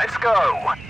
Let's go!